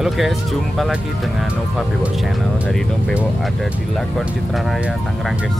Halo guys, jumpa lagi dengan Nova Bewok Channel. Hari ini Om Bewok ada di Lakon Citra Raya Tangerang guys.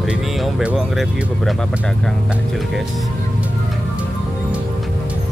Hari ini Om Bewok nge-review beberapa pedagang takjil guys.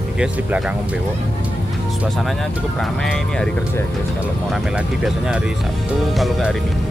Ini guys di belakang Om Bewok. Suasananya cukup ramai ini hari kerja guys. Kalau mau ramai lagi biasanya hari Sabtu, kalau nggak hari Minggu.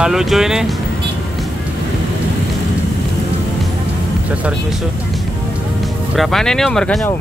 Wah lucu ini. Aksesoris misu. Berapaan ini om harganya om?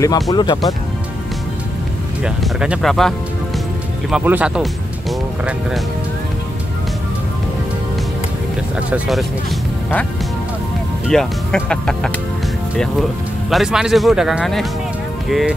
50 dapat. Enggak, harganya berapa? 51. Oh, keren keren. Guys, aksesoris misu. Hah? Iya. Iya, Bu. Laris manis ya, Bu, dagangannya. Oke.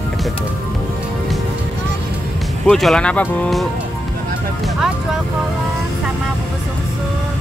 Bu, jualan apa, Bu? Oh, jual kolak sama bubur sumsum.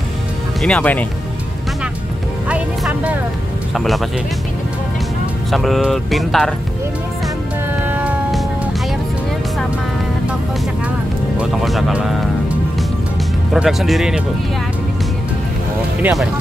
Ini apa ini? Mana? Oh, ini sambal. Sambal apa sih? Sambal pintar. Ini sambal ayam suwir sama tongkol cakalang. Oh, tongkol cakalang. Produk sendiri ini, Bu. Iya, di sini. Oh, ini apa nih?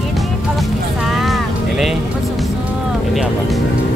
Ini kolak pisang, Ini bubur sumsum, ini apa?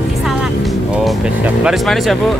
ini salak. Oh, oke, siap. Laris manis ya, Bu.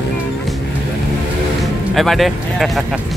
Ayo, Pak De.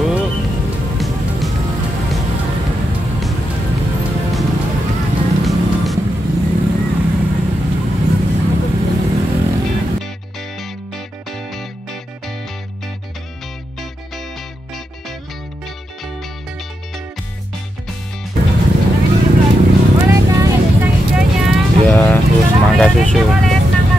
Bu.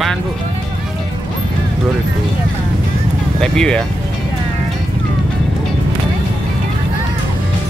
Berapaan, Bu? 10 ribu. Iya, Pak. Review ya.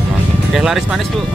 Mantap. Oke, laris manis, Bu.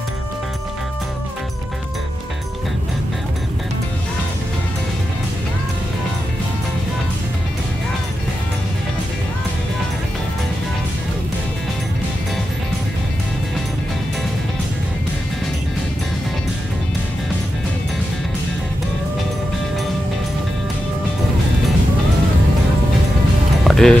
De.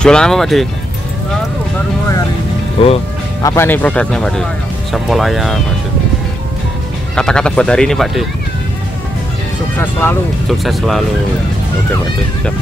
Jualan apa, Pak De? Baru, baru mulai hari ini. Oh, apa nih produknya, Pak De? Sampel ayam, Pak De. Kata-kata buat hari ini, Pak De. Sukses selalu. Sukses selalu. Oke, Pak De. Siap.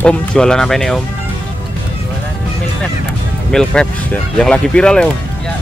Om, jualan apa ini, Om? Jualan milk Kak. Milk crepes ya. Yang lagi viral ya, Om. Ya,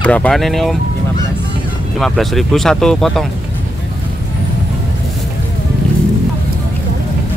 Berapaan ini, Om? 15. 15.000 satu potong.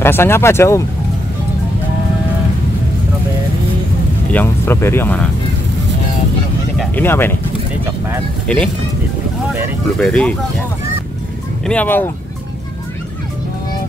Rasanya apa aja, Om? Strawberry. Yang strawberry yang mana? Belum ini, apa ini? Ini coklat. Ini blueberry. blueberry. Ya. Ini apa, Om?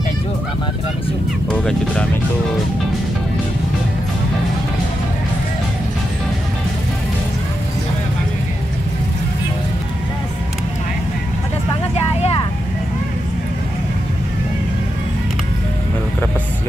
Keju sama tiramisu. Oh, keju tiramisu.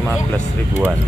15 ribuan.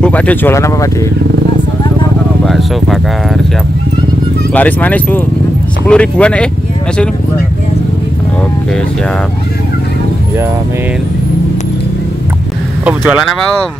Bu, Pak De jualan apa, Pak De? Bakso bakar, siap. Laris manis, Bu. 10 ribuan eh. Nasi ini. Oke, siap. Ya, amin. Om jualan apa, Om?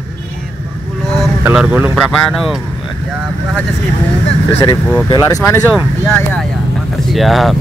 Gulung. Telur gulung berapaan, Om? Ya, aja seribu. Seribu. Oke, laris manis, Om. Iya, iya, iya. Siap.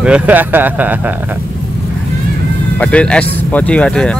Pak es poci Pak De.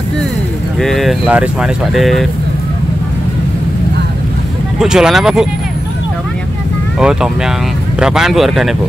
Oke, laris manis Pak. Bu jualan apa Bu? Oh tom yang berapaan Bu harganya Bu?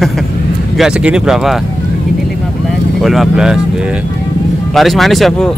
Enggak segini berapa? Ini 15. Oh 15 oke. Laris manis ya Bu?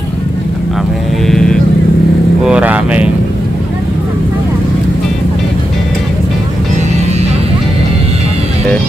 Amin. Oh rame. Oke.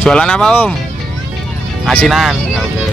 Jualan apa Om? Asinan. Oke.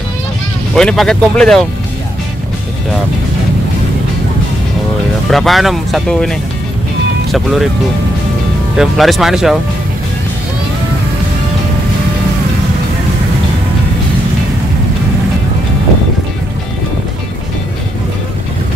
Oh ini paket komplit ya Om? Oke siap. Oh ya. Berapaan Om satu ini? Sepuluh ribu. Ya, laris manis ya Om?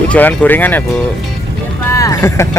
Bu jualan gorengan ya Bu? Iya Pak.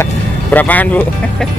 Berapaan Bu?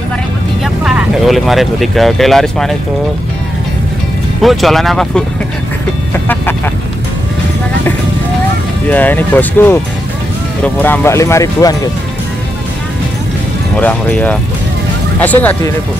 Lima ribu tiga Pak. Oh lima ribu tiga. Oke laris manis Bu. Bu jualan apa Bu? ya ini bosku. Murah-murah mbak lima ribuan gitu. Murah meriah. Masuk nggak di ini Bu?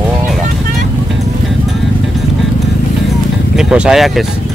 Oh lah. Ini bos saya guys.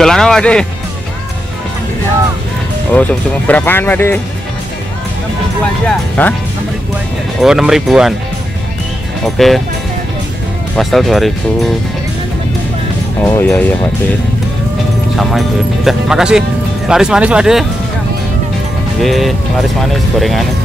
Jualan apa, Dek? Oh, sup-sup. Berapaan, Pak, Dek? 6 ribu aja. Hah? 6 ribu aja. Oh, 6 ribuan. Oke. Pastel 2000. Oh, iya iya, Pak, Dek. Sama itu. Udah, makasih. Laris manis, Pak, Dek. Oke, laris manis gorengannya.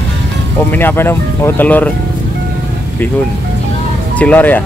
Om ini apa, Om? Oh, telur bihun. Cilor ya?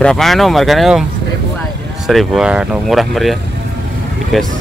Berapaan, Om? Harganya, Om? 1000 aja. Seribuan, oh, murah meriah. Nih, guys.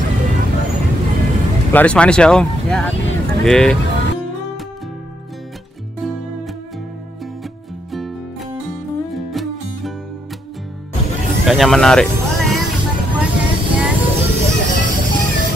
Laris manis ya, Om. Ya, Oke. Kayaknya menarik.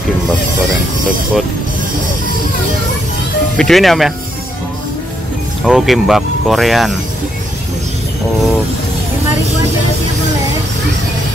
Kimbab goreng bebot. Video ini Om ya? Oh, kimbab Korean. Oh, ya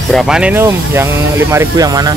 berapaan ini Om? Yang 5000 yang mana?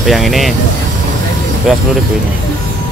Oh, yang ini. Ya 10.000 ini.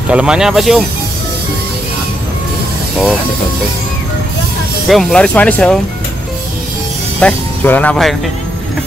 Dalemannya apa sih Om? Oh, satu. Oke Om, laris manis ya Om. Teh, jualan apa ini?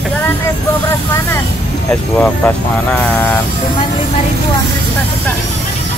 Jalan es buah prasmanan. Es buah prasmanan. Cuman lima ribu ambil suka-suka.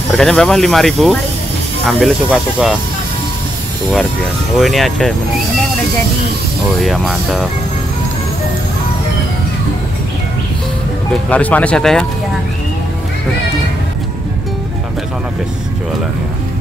Harganya berapa? 5000 Lima ribu. Ambil suka-suka. Luar biasa. Oh, ini aja ya menu. Ini yang udah jadi. Oh iya, mantap. Oke, laris manis ya Teh ya? Ya. Sampai sono guys jualannya.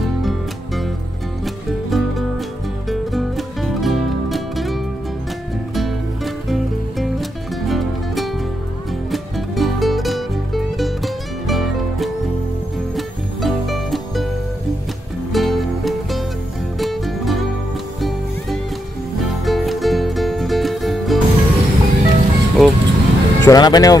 Jualan apa nih Om?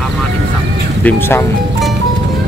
sama dimsum. Dimsum.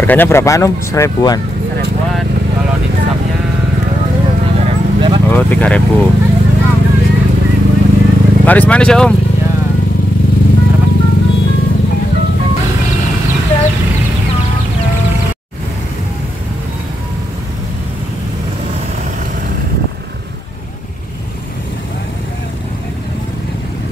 Harganya berapaan Om? Seribuan. Seribuan. Kalau dimsumnya 3000 berapa? Oh, 3000 Laris manis ya Om?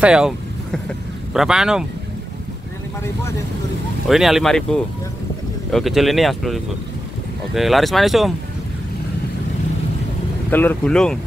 Teh ya Om? berapaan Om? Ini 5000 aja 10000. Oh ini yang 5000 Oh kecil ini yang 10000 Oke, laris manis Om? Telur gulung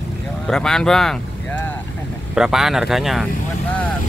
Berapaan Bang? Ya. Berapaan harganya?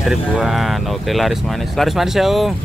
Seribuan. Oke, laris manis. Laris manis ya, Om.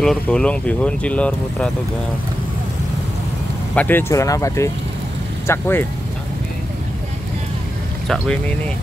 Telur gulung, bihun, cilor, putra tunggal. Pak De, jualan apa, Pak De? Cakwe. Cakwe mini.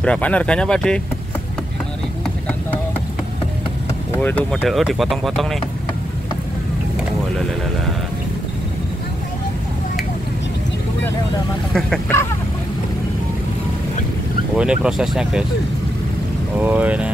Berapaan harganya, Pak De? 5000 sekantong. Oh, itu model oh dipotong-potong nih. Oh, deh, udah matang. Oh ini prosesnya guys. Oh ini.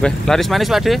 Weh, laris manis Pak De?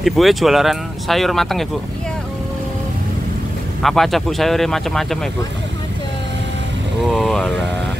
Ibu jualan sayur mateng ya Bu? Iya, Om. Apa aja Bu sayurnya macam-macam ya Bu? Macam-macam. Oh alah.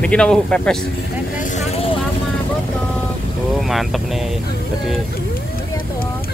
Niki napa Bu pepes? Pepes tahu sama botol. Oh mantep nih. Jadi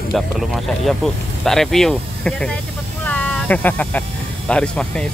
tidak perlu masak. Iya Bu, tak review. Biar saya cepat pulang. Laris manis.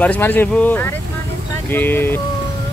Laris manis ya Bu. Laris manis. Oke.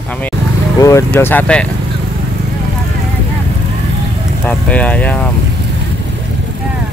Amin. Bu, jual sate. Sate ayam. Ya,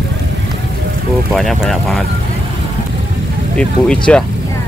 Bu, banyak banyak banget. Ibu Ijah. ya.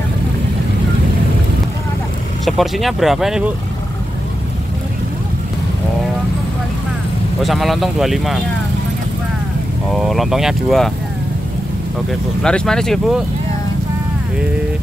Seporsinya berapa ini Bu? 10.000, Oh, langsung 25. oh sama lontong 25. Iya. Oh, lontongnya dua. Ya. Oke Bu. Laris manis ya Bu. Ya.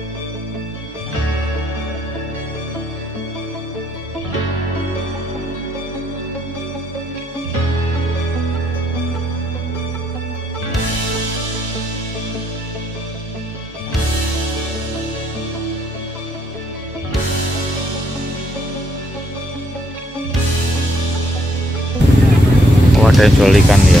Yang jual ikan ya.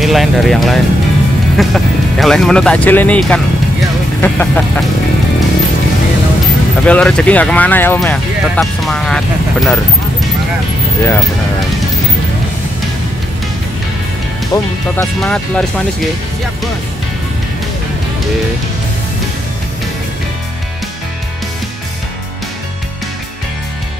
Ini lain dari yang lain. yang lain menu takjil ini ikan. Tapi kalau rezeki nggak ke mana ya Om ya. Tetap semangat. Bener. Iya bener. Om tetap semangat laris manis gitu. Siap, Bos.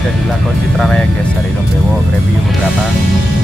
Ada di Lakon Citraraya guys. Hari ini Bewo review beberapa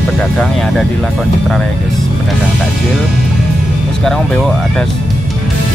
pedagang yang ada di Lakon Citraraya guys. Pedagang takjil. Ini sekarang Om Bewo ada di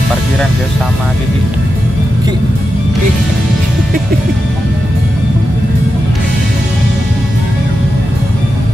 parkiran guys sama Kiki. Ki. Ki.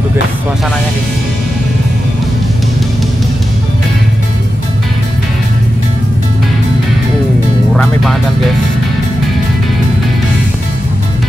Tuh guys suasananya guys. Uh, rame banget kan guys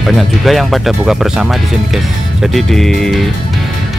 banyak juga yang pada buka bersama di sini guys. Jadi di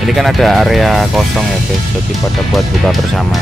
ini kan ada area kosong ya guys. Jadi pada buat buka bersama.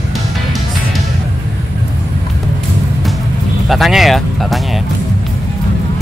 Tak tanya ya tak tanya ya.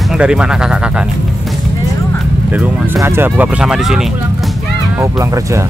Emang dari mana kakak-kakak nih? Dari rumah. dari rumah. Sengaja buka bersama di sini? Pulang oh pulang kerja.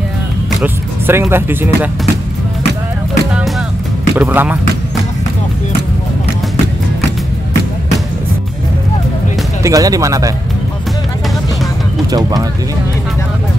Ya, terus sering teh di sini teh. Baru pertama tinggalnya di mana teh. Uh, jauh banget ini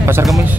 pasar kemis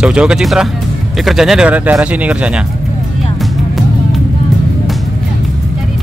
jauh-jauh ke Citra ini kerjanya daerah, daerah sini kerjanya Iya.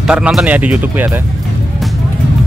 Ntar nonton ya di YouTube ya teh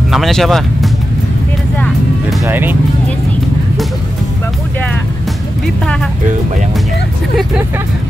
namanya siapa Tirza. Firza ini Yesi. Mbak Muda. Dita. eh, Mbak yang punya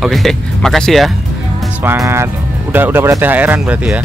oke makasih ya semangat udah udah pada THR-an berarti ya?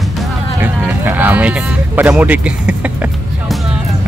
Amin. Pada mudik.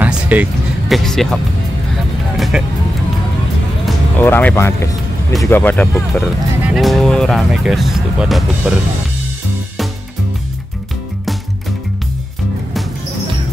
Asik. Oke siap. Oh rame banget guys. Ini juga pada bukber. Oh rame guys. Itu pada bukber.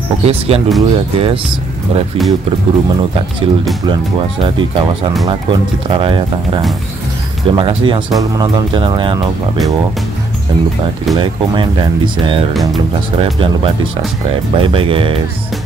Oke sekian dulu ya guys. Review berburu menu takjil di bulan puasa di kawasan Lagon Citraraya Tangerang. Terima kasih yang selalu menonton channelnya Nova Bewo Jangan lupa di like, komen, dan di share. Yang belum subscribe jangan lupa di subscribe. Bye bye guys